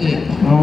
เอกอ๋อ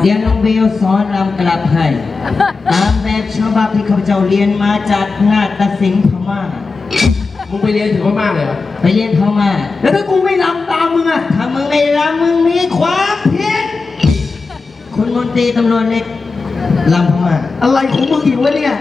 เดี๋ยวน้องเบลสอนรำกลับให้ ตามแบบฉบับที่ข้าพเจ้าเรียนมาจากนาฏศิลป์พม่า มึงไปเรียนถึงมากๆเลยเหรอไปเรียนพม่า แล้วถ้ากูไม่รำตามมึงอะถ้ามึงไม่รำมึงมีความผิด คุณมนตรีตำรวจเล็กรำพม่า อะไรของมึงอีกวะเนี่ย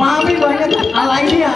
มาไม่ไหวแล้วอะไรเนี่ย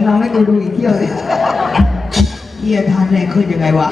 มึงรำให้กูดูอีกเที่ยวดิเฮียทานแรงขึ้นยังไงวะ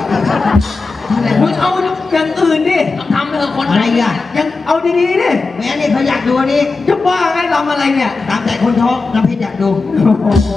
ทานแรงมึงเอาอย่างอื่นดิต้องทำไปเถอะคนอะไรอะยังเอาดีๆดิแม่นี่เขาอยากดูอันนี้จะบ้าไงรำอะไรเนี่ยตามใจคนท้องน้ำเพชรอยากดูโอ้โห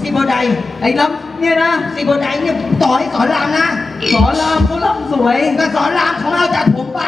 สิโบไดไอ้รำเนี่ยนะสิโบไดเนี่ยต่อให้สอนรามนะสอนรำเขารำสวยก็สอนรามของเราจากผมไป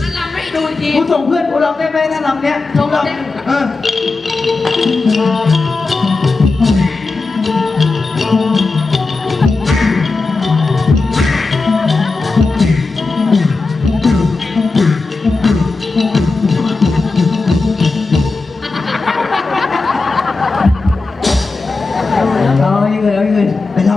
นั่นลำให้ดูอีกทีกูส่งเพื่อนกูรำได้ไหมถ้ารำเนี้ยชมได้เออ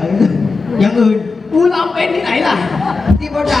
ไรกันอย่างอื่นกูรำเป็นที่ไหนล่ะสิโบได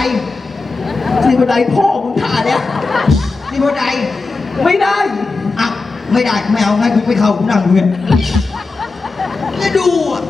ที่บันไดพ่อมึงท่าเนี่ยสิโบไดไม่ได้อ้าวไม่ได้ไม่เอางั้นคุณไม่เข้าคุณนั่งดูเนี่ยจะดูอะ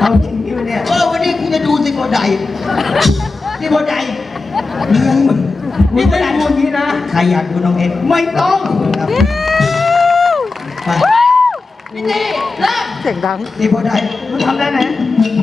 เอาจริงนี่มันเนี่ยเออวันนี้คุณจะดูสิโบไดสิโบไดมึงไม่ได้พูดอย่างนี้นะใครอยากดูน้องเอ็นไม่ต้องครับไปนี่ นี่เริ่มสิโบไดมึงทำได้ไหม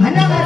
หันหน้ามา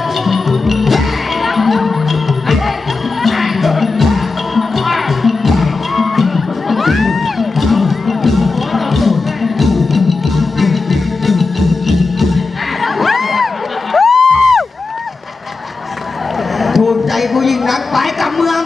ถูกใจผู้หญิงนักไปกลับเมือง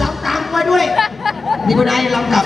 ลำตามมาด้วย นี่ก็ได้ลำกลับ